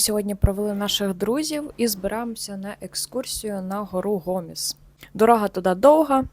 сьогодні провели наших друзів і збираємося на екскурсію на гору Гоміс. Дорога туди довга.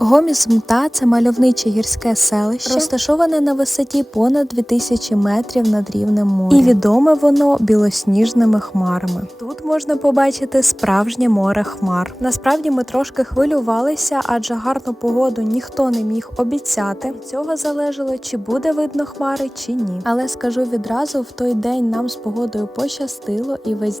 Гоміс Мта це мальовниче гірське селище, розташоване на висоті понад 2000 метрів над рівнем моря. І відоме воно білосніжними хмарами. Тут можна побачити справжнє море хмар. Насправді ми трошки хвилювалися, адже гарну погоду ніхто не міг обіцяти. Від цього залежало, чи буде видно хмари, чи ні. Але скажу відразу, в той день нам з погодою пощастило, і весь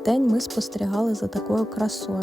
день ми спостерігали за такою красою.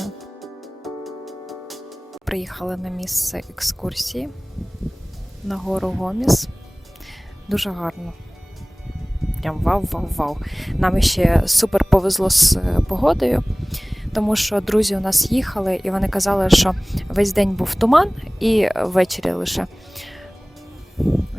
Приїхали на місце екскурсії на гору Гоміс. Дуже гарно. Прям вау, вау, вау. Нам ще супер повезло з е, погодою, тому що друзі у нас їхали і вони казали, що весь день був туман і ввечері лише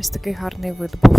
ось такий гарний вид був.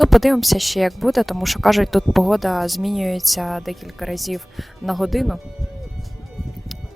Ну, подивимося ще, як буде, тому що кажуть, тут погода змінюється декілька разів на годину.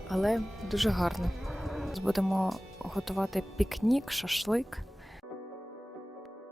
Але дуже гарно. Будемо готувати пікнік, шашлик.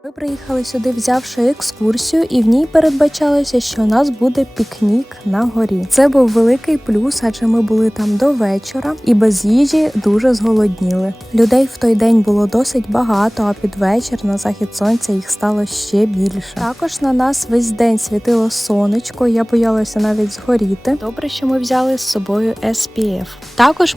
Ми приїхали сюди, взявши екскурсію, і в ній передбачалося, що у нас буде пікнік на горі. Це був великий плюс, адже ми були там до вечора і без їжі дуже зголодніли. Людей в той день було досить багато, а під вечір на захід сонця їх стало ще більше. Також на нас весь день світило сонечко. Я боялася навіть згоріти. Добре, що ми взяли з собою SPF. Також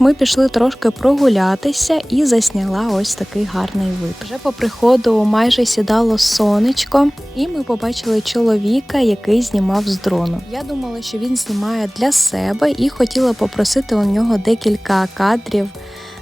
ми пішли трошки прогулятися і засняла ось такий гарний вид. Вже по приходу майже сідало сонечко, і ми побачили чоловіка, який знімав з дрону. Я думала, що він знімає для себе і хотіла попросити у нього декілька кадрів.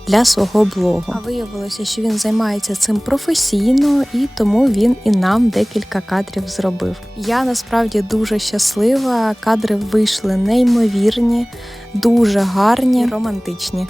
Для свого блогу. А виявилося, що він займається цим професійно, і тому він і нам декілька кадрів зробив. Я насправді дуже щаслива. Кадри вийшли неймовірні, дуже гарні, романтичні.